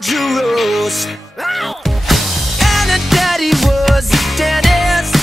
called And her daddy was a dentist.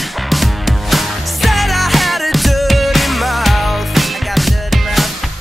Said I had a dirty mouth.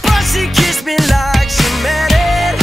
But she kissed me like she meant it.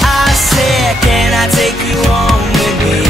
I said, can I take you home with me?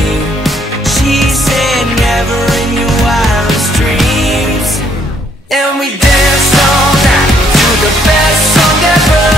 She said, never in your wildest dreams. And we danced all night to the best song ever.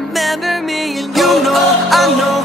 remember me, and you know I know.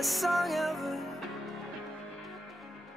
best song ever.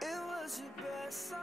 It was your best song.